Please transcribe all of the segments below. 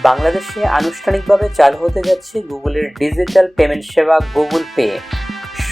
বাংলাদেশে আনুষ্ঠানিকভাবে চালু হতে যাচ্ছে গুগলের ডিজিটাল পেমেন্ট সেবা গুগল পে।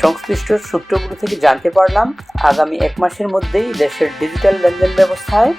সংশ্লিষ্ট সূত্রগুলো থেকে জানতে পারলাম, আগামী এক মাসের মধ্যেই দেশের ডিজিটাল লেনদেন ব্যবস্থায়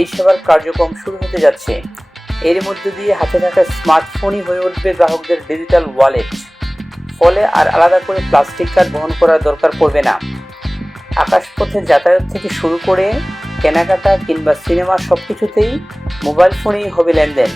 এই সেবার কার্যক্রম শুরু হতে যাচ্ছে। এর মধ্য দিয়ে হাতে থাকা স্মার্টফোনই হয়ে উঠবে গ্রাহকদের ডিজিটাল ওয়ালেট। ফলে আর আলাদা করে প্লাস্টিক কার্ড বহন করার দরকার পড়বে না। আকাশপথে যাতায়াত থেকে শুরু করে কেনাকাটা কিংবা সিনেমা সব কিছুতেই মোবাইল ফোনেই হবে লেনদেন।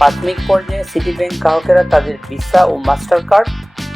প্রাথমিক পর্যায়ে সিটি ব্যাংক গ্রাহকেরা তাদের ভিসা ও মাস্টার কার্ড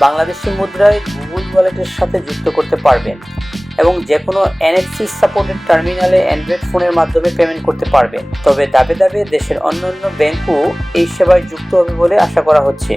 বাংলাদেশি মুদ্রায় গুগল ওয়ালেটের সাথে যুক্ত করতে পারবেন। এবং যে কোনো এনএফসি সাপোর্টেড টার্মিনালে অ্যান্ড্রয়েড ফোনের মাধ্যমে পেমেন্ট করতে পারবেন তবে দাবে দাবে দেশের অন্যান্য ব্যাংকও এই সেবায় যুক্ত হবে বলে আশা করা হচ্ছে।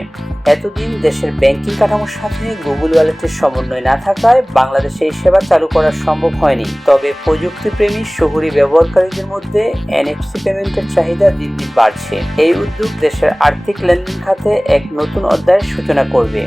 এতদিন দেশের ব্যাংকিং কাঠামোর সাথে গুগল ওয়ালেটের সমন্বয় না থাকায় বাংলাদেশে এই সেবা চালু করা সম্ভব হয়নি। তবে প্রযুক্তিপ্রেমী, শহুরি ব্যবহারকারীদের মধ্যে এনএফসি পেমেন্টের চাহিদা দিন দিন বাড়ছে। এই উদ্যোগ দেশের আর্থিক লেনদেন খাতে এক নতুন অধ্যায়ের সূচনা করবে।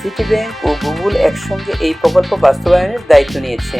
সিটি ব্যাংক ও গুগল একসঙ্গে এই প্রকল্প বাস্তবায়নের দায়িত্ব নিয়েছে।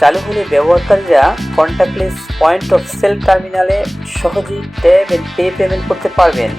চালু হলে ব্যবহারকারীরা কন্ট্যাক্টলেস পয়েন্ট অফ সেল টার্মিনালে সহজেই ট্যাব এন্ড পে পেমেন্ট করতে পারবেন,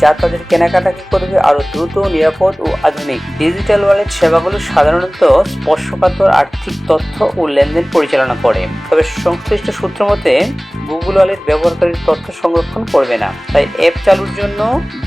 যা তাদের কেনাকাটাকে করবে আরও দ্রুত, নিরাপদ ও আধুনিক। ডিজিটাল ওয়ালেট সেবাগুলো সাধারণত স্পর্শকাতর আর্থিক তথ্য ও লেনদেন পরিচালনা করে। তবে সংশ্লিষ্ট সূত্র মতে, গুগল ওয়ালেট ব্যবহারকারীর তথ্য সংরক্ষণ করবে না। তাই অ্যাপ চালুর জন্য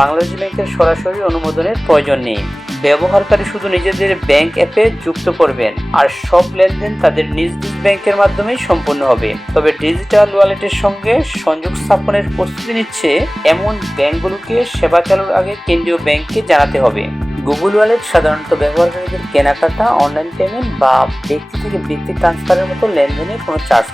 বাংলাদেশ ব্যাংকের সরাসরি অনুমোদনের প্রয়োজন নেই। ব্যবহারকারী শুধু নিজেদের ব্যাংক অ্যাপে যুক্ত করবেন, আর সব লেনদেন তাদের নিজ নিজ ব্যাংকের মাধ্যমেই সম্পূর্ণ হবে। তবে ডিজিটাল ওয়ালেটের সঙ্গে সংযোগ স্থাপনের প্রস্তুতি নিচ্ছে এমন ব্যাংকগুলোকে সেবা চালুর আগে কেন্দ্রীয় ব্যাংককে জানাতে হবে। গুগল ওয়ালেট সাধারণত ব্যবহারকারীদের কেনাকাটা অনলাইন পেমেন্ট বা ব্যক্তি থেকে ব্যক্তি ট্রান্সফারের মতো লেনদেনে কোনো চার্জ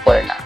করে না।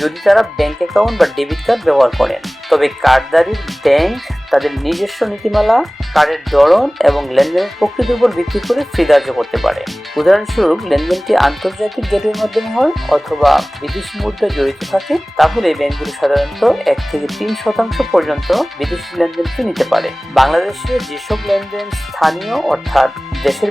যদি তারা ব্যাংক অ্যাকাউন্ট বা ডেবিট কার্ড ব্যবহার করেন, তবে কার্ডদারির ব্যাংক তাদের নিজস্ব নীতিমালা কার্ডের ধরন এবং লেনদেনের প্রকৃতির উপর ভিত্তি করে ফি ধার্য করতে পারে। উদাহরণস্বরূপ, লেনদেনটি আন্তর্জাতিক গেটের মাধ্যমে হয় অথবা বিদেশি মুদ্রা জড়িত থাকে, তাহলে ব্যাংকগুলি সাধারণত এক থেকে তিন শতাংশ পর্যন্ত বিদেশি লেনদেন ফি নিতে পারে। বাংলাদেশে যেসব লেনদেন স্থানীয়, অর্থাৎ দেশের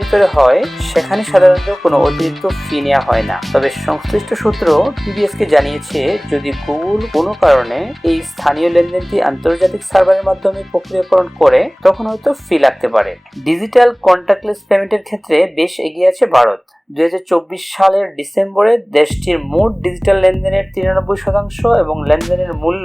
ভিতরে হয়, সেখানে সাধারণত কোনো অতিরিক্ত ফি নেওয়া হয় না। তবে সংশ্লিষ্ট সূত্র টিবিএসকে জানিয়েছে, যদি গুগল কোনো কারণে এই স্থানীয় লেনদেনটি আন্তর্জাতিক সার্ভারের মাধ্যমে প্রক্রিয়াকরণ করে, তখন হয়তো ফি লাগতে পারে। ডিজিটাল কন্ট্যাক্টলেস পেমেন্টের ক্ষেত্রে বেশ এগিয়ে আছে ভারত। দুই হাজার চব্বিশ সালের ডিসেম্বরে দেশটির মোট ডিজিটাল লেনদেনের তিরানব্বই শতাংশ এবং লেনদেনের মূল্য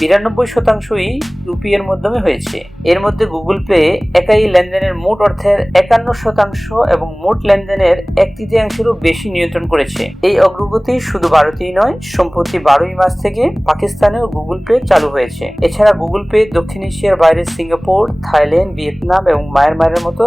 বিরানব্বই শতাংশই ইউপি এর মাধ্যমে হয়েছে। এর মধ্যে গুগল পে একাই লেনদেনের মোট অর্থের একান্ন শতাংশ এবং মোট লেনদেনের এক তৃতীয়াংশেরও বেশি নিয়ন্ত্রণ করেছে। এই অগ্রগতি শুধু ভারতেই নয়, সম্প্রতি বারোই মাস থেকে পাকিস্তানেও গুগল পে চালু হয়েছে। এছাড়া গুগল পে দক্ষিণ এশিয়ার বাইরে সিঙ্গাপুর, থাইল্যান্ড, ভিয়েতনাম এবং মায়ানমারের মতো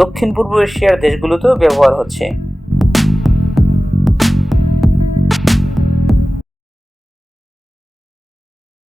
দক্ষিণ পূর্ব এশিয়ার দেশগুলোতেও ব্যবহার হচ্ছে।